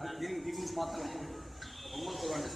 మాత్రమే బొమ్మలు చూడండి.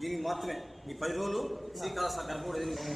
దీనికి మాత్రమే. ఈ పది రోజులు శ్రీకాళహస్తి గర్భగుడి ఎదురు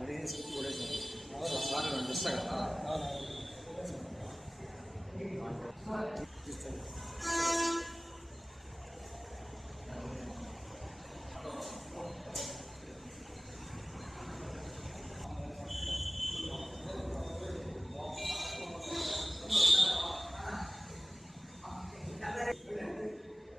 రెడీ చేసి కొడేసాను సార్ నేను ఇస్తా కదా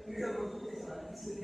nous avons tous les services de